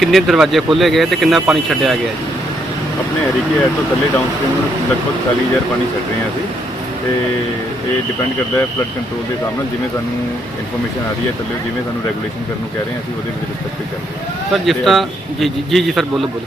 ਕਿੰਨੇ ਦਰਵਾਜ਼ੇ ਖੋਲੇ ਗਏ ਤੇ ਕਿੰਨਾ ਪਾਣੀ ਛੱਡਿਆ ਗਿਆ ਜੀ? ਆਪਣੇ ਹਰੀਕੇ ਐਰ ਤੋਂ ਥੱਲੇ ਡਾਊਨਸਟ੍ਰੀਮ ਲਗਭਗ 40000 ਪਾਣੀ ਛੱਡ ਰਹੇ ਹਾਂ ਅਸੀਂ ਤੇ ਇਹ ਡਿਪੈਂਡ ਕਰਦਾ ਹੈ ਫਲੱਡ ਕੰਟਰੋਲ ਦੇ ਹਿਸਾਬ ਨਾਲ ਜਿਵੇਂ ਸਾਨੂੰ ਇਨਫੋਰਮੇਸ਼ਨ ਆ ਰਹੀ ਹੈ ਥੱਲੇ ਜਿਵੇਂ ਸਾਨੂੰ ਰੈਗੂਲੇਸ਼ਨ ਕਰਨ ਨੂੰ ਕਹਿ ਰਹੇ ਹਾਂ ਅਸੀਂ ਉਹਦੇ ਵਿੱਚ ਰਿਸਪੈਕਟ ਕਰ ਰਹੇ ਹਾਂ। ਸਰ ਜਿਸ ਤਰ੍ਹਾਂ ਜੀ ਜੀ ਜੀ ਜੀ ਸਰ ਬੋਲੋ ਬੋਲੋ।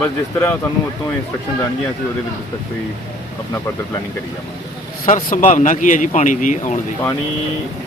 ਬਸ ਜਿਸ ਤਰ੍ਹਾਂ ਸਾਨੂੰ ਉਤੋਂ ਇਨਸਟਰਕਸ਼ਨ ਆਉਣਗੀਆਂ ਅਸੀਂ ਉਹਦੇ ਵਿੱਚ ਰਿਸਪੈਕਟ ਹੀ ਆਪਣਾ ਫਰਦਰ ਪਲੈਨਿੰਗ ਕਰੀ ਜਾਵਾਂਗੇ। ਸਰ ਸੰਭਾਵਨਾ ਕੀ ਹੈ ਜੀ ਪਾਣੀ ਦੀ ਆਉਣ ਦੀ? ਪਾਣੀ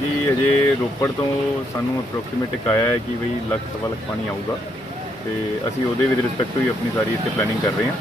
ਜੀ ਅਜੇ ਰੋਪੜ ਤੋਂ ਸਾਨੂੰ ਅਪਰੋਕਸੀਮੇਟ ਇੱਕ ਆਇਆ ਹੈ ਕਿ ਬਈ ਲੱਖ ਸਵਾ ਲੱਖ ਪਾਣੀ ਆਊਗਾ। ਤੇ ਅਸੀਂ ਉਹਦੇ ਵਿੱਚ ਰਿਸਪੈਕਟ ਹੀ ਆਪਣੀ ਸਾਰੀ ਇੱਥੇ ਪਲੈਨਿੰਗ ਕਰ ਰਹੇ ਹਾਂ।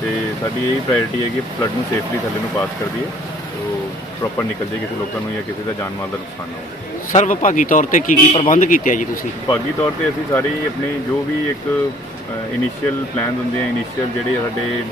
ਤੇ ਸਾਡੀ ਇਹ ਪ੍ਰਾਇੋਰਟੀ ਹੈ ਕਿ ਫਲੱਡ ਨੂੰ ਸੇਫਲੀ ਥੱਲੇ ਨੂੰ ਪਾਸ ਕਰ ਦਈਏ ਤੋ ਪ੍ਰੋਪਰ ਨਿਕਲ ਜਾਏ ਕਿਸੇ ਲੋਕਾਂ ਨੂੰ ਜਾਂ ਕਿਸੇ ਦਾ ਜਾਨ ਮਾਲ ਦਾ ਨੁਕਸਾਨ ਨਾ ਹੋਵੇ। ਸਰ ਵਿਭਾਗੀ ਤੌਰ ਤੇ ਕੀ ਕੀ ਪ੍ਰਬੰਧ ਕੀਤੇ ਆ ਜੀ ਤੁਸੀਂ? ਭਾਗੀ ਤੌਰ ਤੇ ਅਸੀਂ ਸਾਰੇ ਆਪਣੇ ਜੋ ਵੀ ਇੱਕ ਇਨੀਸ਼ੀਅਲ ਪਲਾਨ ਹੁੰਦੇ ਆ ਇਨੀਸ਼ੀਅਲ ਜਿਹੜੇ ਸਾਡੇ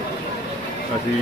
ਅਸੀਂ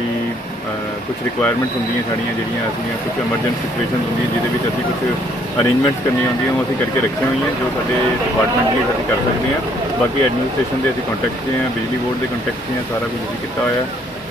ਕੁਝ ਰਿਕੁਆਇਰਮੈਂਟਸ ਹੁੰਦੀਆਂ ਸਾਡੀਆਂ ਜਿਹੜੀਆਂ ਅਸੀਂ ਕੁਝ ਐਮਰਜੈਂਸੀ ਸਿਚੁਏਸ਼ਨ ਹੁੰਦੀ ਹੈ ਜਿਹਦੇ ਵਿੱਚ ਅਸੀਂ ਕੁਝ ਅਰੇਂਜਮੈਂਟਸ ਕਰਨੀਆਂ ਹੁੰਦੀਆਂ ਉਹ ਅਸੀਂ ਕਰਕੇ ਰੱਖੀਆਂ ਹੋਈਆਂ ਜੋ ਸਾਡੇ ਡਿਪਾਰਟਮੈਂਟ ਲਈ ਅਸੀਂ ਕਰ ਸਕਦੇ ਹਾਂ। ਬਾਕੀ ਐਡਮਿਨਿਸਟ੍ਰੇਸ਼ਨ ਦੇ ਅਸੀਂ ਕੰਟੈਕਟ 'ਚ ਹਾਂ ਬਿਜਲੀ ਬੋਰਡ ਦੇ ਕੰਟੈਕਟ 'ਚ ਹਾਂ ਸਾਰਾ ਕੁਝ ਅਸੀਂ ਕੀਤਾ ਹੋਇਆ।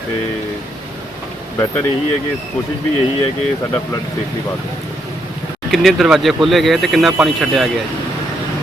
ਤੇ ਬਿਹਤਰ ਇਹੀ ਹੈ ਕਿ ਕੋਸ਼ਿਸ਼ ਵੀ ਇਹੀ ਹੈ ਕਿ ਸਾਡਾ ਫਲੱਡ ਸੇਫਲੀ ਹੋ ਕਿੰਨੇ ਦਰਵਾਜ਼ੇ ਖੋਲੇ ਗਏ ਤੇ ਕਿੰਨਾ ਪਾਣੀ ਛੱਡਿਆ ਗਿਆ ਜੀ?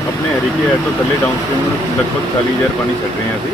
ਆਪਣੇ ਹਰੀਕੇ ਤੋਂ ਥੱਲੇ ਡਾਊਨਸਟ੍ਰੀਮ ਲਗਭਗ 40000 ਪਾਣੀ ਛੱਡ ਰਹੇ ਹਾਂ ਅਸੀਂ।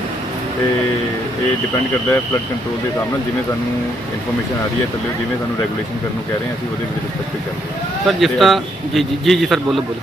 ਤੇ ਇਹ ਡਿਪੈਂਡ ਕਰਦਾ ਹੈ ਫਲੱਡ ਕੰਟਰੋਲ ਦੇ ਹਿਸਾਬ ਨਾਲ ਜਿਵੇਂ ਸਾਨੂੰ ਇਨਫੋਰਮੇਸ਼ਨ ਆ ਰਹੀ ਹੈ ਥੱਲੇ ਜਿਵੇਂ ਸਾਨੂੰ ਰੈਗੂਲੇਸ਼ਨ ਕਰਨ ਨੂੰ ਕਹਿ ਰਹੇ ਹਾਂ ਅਸੀਂ ਉਹਦੇ ਵਿੱਚ ਰਿਸਪੈਕਟ ਕਰ ਰਹੇ ਹਾਂ। ਸਰ ਜਿਸ ਤਰ੍ਹਾਂ ਜੀ ਜੀ ਜੀ ਜੀ ਸਰ ਬੋਲੋ ਬੋਲੋ।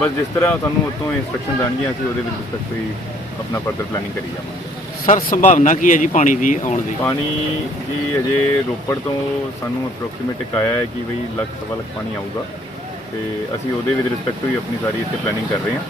ਬਸ ਜਿਸ ਤਰ੍ਹਾਂ ਸਾਨੂੰ ਉਤੋਂ ਇਨਸਟਰਕਸ਼ਨ ਆਉਣਗੀਆਂ ਅਸੀਂ ਉਹਦੇ ਵਿੱਚ ਰਿਸਪੈਕਟ ਹੀ ਆਪਣਾ ਫਰਦਰ ਪਲੈਨਿੰਗ ਕਰੀ ਜਾਵਾਂਗੇ। ਸਰ ਸੰਭਾਵਨਾ ਕੀ ਹੈ ਜੀ ਪਾਣੀ ਦੀ ਆਉਣ ਦੀ? ਪਾਣੀ ਜੀ ਅਜੇ ਰੋਪੜ ਤੋਂ ਸਾਨੂੰ ਅਪਰੋਕਸੀਮੇਟ ਆਇਆ ਹੈ ਕਿ ਬਈ ਲੱਖ ਸਵਾ ਲੱਖ ਪਾਣੀ ਆਊਗਾ। ਤੇ ਅਸੀਂ ਉਹਦੇ ਵਿੱਚ ਰਿਸਪੈਕਟ ਹੀ ਆਪਣੀ ਸਾਰੀ ਇੱਥੇ ਪਲੈਨਿੰਗ ਕਰ ਰਹੇ ਹਾਂ।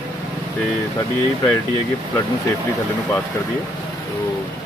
ਤੇ ਸਾਡੀ ਇਹ ਪ੍ਰਾਇੋਰਟੀ ਹੈ ਕਿ ਫਲੱਡ ਨੂੰ ਸੇਫਲੀ ਥੱਲੇ ਨੂੰ ਪਾਸ ਕਰ ਦਈਏ।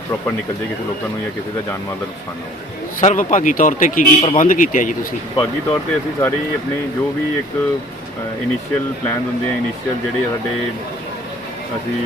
ਪ੍ਰੋਪਰ ਨਿਕਲ ਜਾਏ ਕਿਸੇ ਲੋਕਾਂ ਨੂੰ ਜਾਂ ਕਿਸੇ ਦਾ ਜਾਨ ਮਾਲ ਦਾ ਨੁਕਸਾਨ ਨਾ ਹੋਵੇ। ਸਰ ਵਿਭਾਗੀ ਤੌਰ ਤੇ ਕੀ ਕੀ ਪ੍ਰਬੰਧ ਕੀਤੇ ਆ ਜੀ ਤੁਸੀਂ? ਭਾਗੀ ਤੌਰ ਤੇ ਅਸੀਂ ਸਾਰੇ ਹੀ ਆਪਣੇ ਜੋ ਵੀ ਇੱਕ ਇਨੀਸ਼ੀਅਲ ਪਲਾਨ ਹੁੰਦੇ ਆ ਇਨੀਸ਼ੀਅਲ ਜਿਹੜੇ ਸਾਡੇ ਅਸੀਂ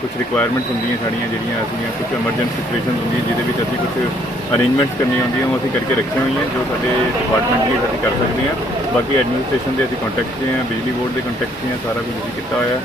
ਕੁਝ ਰਿਕੁਆਇਰਮੈਂਟਸ ਹੁੰਦੀਆਂ ਸਾਡੀਆਂ ਜਿਹੜੀਆਂ ਅਸੀਂ ਕੁਝ ਐਮਰਜੈਂਸੀ ਸਿਚੁਏਸ਼ਨ ਹੁੰਦੀ ਹੈ ਜਿਹਦੇ ਵਿੱਚ ਅਸੀਂ ਕੁਝ ਅਰੇਂਜਮੈਂਟਸ ਕਰਨੀਆਂ ਹੁੰਦੀਆਂ ਉਹ ਅਸੀਂ ਕਰਕੇ ਰੱਖੀਆਂ ਹੋਈਆਂ ਜੋ ਸਾਡੇ ਡਿਪਾਰਟਮੈਂਟ ਲਈ ਅਸੀਂ ਕਰ ਸਕਦੇ ਹਾਂ। ਬਾਕੀ ਐਡਮਿਨਿਸਟ੍ਰੇਸ਼ਨ ਦੇ ਅਸੀਂ ਕੰਟੈਕਟ 'ਚ ਹਾਂ ਬਿਜਲੀ ਬੋਰਡ ਦੇ ਕੰਟੈਕਟ 'ਚ ਹਾਂ ਸਾਰਾ ਕੁਝ ਅਸੀਂ ਕੀਤਾ ਹੋਇਆ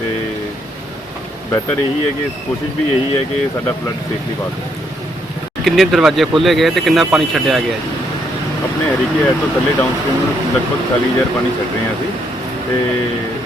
ਤੇ ਬਿਹਤਰ ਇਹੀ ਹੈ ਕਿ ਕੋਸ਼ਿਸ਼ ਵੀ ਇਹੀ ਹੈ ਕਿ ਸਾਡਾ ਫਲੱਡ ਸੇਫਲੀ ਪਾਸ ਹੋ ਕਿੰਨੇ ਦਰਵਾਜ਼ੇ ਖੋਲੇ ਗਏ ਤੇ ਕਿੰਨਾ ਪਾਣੀ ਛੱਡਿਆ ਗਿਆ ਜੀ? ਆਪਣੇ ਹਰੀਕੇ ਐਰ ਤੋਂ ਥੱਲੇ ਡਾਊਨਸਟ੍ਰੀਮ ਲਗਭਗ 40000 ਪਾਣੀ ਛੱਡ ਰਹੇ ਹਾਂ ਅਸੀਂ। ਤੇ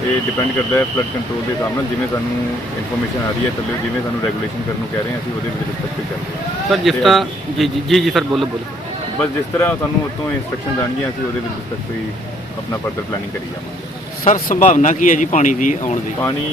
ਇਹ ਡਿਪੈਂਡ ਕਰਦਾ ਹੈ ਫਲੱਡ ਕੰਟਰੋਲ ਦੇ ਨਾਲ ਜਿਵੇਂ ਸਾਨੂੰ ਇਨਫੋਰਮੇਸ਼ਨ ਆ ਰਹੀ ਹੈ ਥੱਲੇ ਜਿਵੇਂ ਸਾਨੂੰ ਰੈਗੂਲੇਸ਼ਨ ਕਰਨ ਨੂੰ ਕਹਿ ਰਹੇ ਹਾਂ ਅਸੀਂ ਉਹਦੇ ਵਿੱਚ ਰਿਸਪੈਕਟ ਕਰ ਰਹੇ ਹਾਂ। ਸਰ ਜਿਸ ਤਰ੍ਹਾਂ ਜੀ ਜੀ ਜੀ ਜੀ ਸਰ ਬੋਲੋ ਬੋਲੋ। ਬਸ ਜਿਸ ਤਰ੍ਹਾਂ ਸਾਨੂੰ ਉਤੋਂ ਇਨਸਟਰਕਸ਼ਨ ਆਉਣਗੀਆਂ ਅਸੀਂ ਉਹਦੇ ਵਿੱਚ ਰਿਸਪੈਕਟ ਆਪਣਾ ਫਰਦਰ ਪਲੈਨਿੰਗ ਕਰੀ ਜਾਵਾਂਗੇ। ਸਰ ਸੰਭਾਵਨਾ ਕੀ ਹੈ ਜੀ ਪਾਣੀ ਦੀ ਆਉਣ ਦੀ? ਪਾਣੀ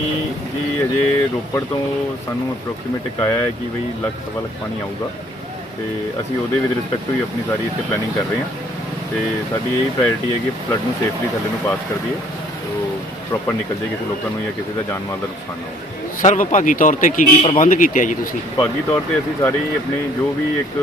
ਜੀ ਅਜੇ ਰੋਪੜ ਤੋਂ ਸਾਨੂੰ ਅਪਰੋਕਸੀਮੇਟ ਇੱਕ ਆਇਆ ਹੈ ਕਿ ਬਈ ਲੱਖ ਸਵਾ ਲੱਖ ਪਾਣੀ ਆਊਗਾ ਤੇ ਅਸੀਂ ਉਹਦੇ ਵਿੱਚ ਰਿਸਪੈਕਟ ਹੀ ਆਪਣੀ ਸਾਰੀ ਇੱਥੇ ਪਲੈਨਿੰਗ ਕਰ ਰਹੇ ਹਾਂ ਤੇ ਸਾਡੀ ਇਹ ਪ੍ਰਾਇੋਰਟੀ ਹੈ ਕਿ ਫਲੱਡ ਨੂੰ ਸੇਫਲੀ ਥੱਲੇ ਨੂੰ ਪਾਸ ਕਰ ਦਈਏ ਤੋ ਪ੍ਰੋਪਰ ਨਿਕਲ ਜਾਏ ਕਿਸੇ ਲੋਕਾਂ ਨੂੰ ਜਾਂ ਕਿਸੇ ਦਾ ਜਾਨ ਮਾਲ ਦਾ ਨੁਕਸਾਨ ਨਾ ਹੋਵੇ। ਸਰ ਵਿਭਾਗੀ ਤੌਰ ਤੇ ਕੀ ਕੀ ਪ੍ਰਬੰਧ ਕੀਤੇ ਆ ਜੀ ਤੁਸੀਂ? ਭਾਗੀ ਤੌਰ ਤੇ ਅਸੀਂ ਸਾਰੇ ਆਪਣੇ ਜੋ ਵੀ ਇੱਕ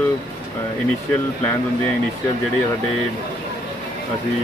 ਇਨੀਸ਼ੀਅਲ ਪਲਾਨ ਹੁੰਦੇ ਆ ਇਨੀਸ਼ੀਅਲ ਜਿਹੜੇ ਸਾਡੇ ਅਸੀਂ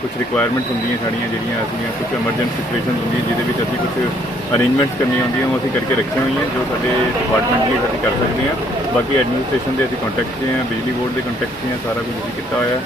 ਕੁਝ ਰਿਕੁਆਇਰਮੈਂਟਸ ਹੁੰਦੀਆਂ ਸਾਡੀਆਂ ਜਿਹੜੀਆਂ ਅਸੀਂ ਕੁਝ ਐਮਰਜੈਂਸੀ ਸਿਚੁਏਸ਼ਨ ਹੁੰਦੀ ਜਿਹਦੇ ਵਿੱਚ ਅਸੀਂ ਕੁਝ ਅਰੇਂਜਮੈਂਟਸ ਕਰਨੀਆਂ ਹੁੰਦੀਆਂ, ਉਹ ਅਸੀਂ ਕਰਕੇ ਰੱਖੀਆਂ ਹੋਈਆਂ, ਜੋ ਸਾਡੇ ਡਿਪਾਰਟਮੈਂਟ ਲਈ ਅਸੀਂ ਕਰ ਸਕਦੇ ਹਾਂ। ਬਾਕੀ ਐਡਮਿਨਿਸਟ੍ਰੇਸ਼ਨ ਦੇ ਅਸੀਂ ਕੰਟੈਕਟ 'ਚ ਹਾਂ, ਬਿਜਲੀ ਬੋਰਡ ਦੇ ਕੰਟੈਕਟ 'ਚ ਹਾਂ, ਸਾਰਾ ਕੁਝ ਅਸੀਂ ਕੀਤਾ ਹੋਇਆ।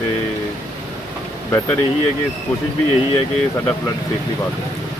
ਤੇ ਬਿਹਤਰ ਇਹੀ ਹੈ ਕਿ, ਕੋਸ਼ਿਸ਼ ਵੀ ਇਹੀ ਹੈ ਕਿ ਸਾਡਾ ਫਲੱਡ ਸੇਫਲੀ ਪਾਸ ਹੋ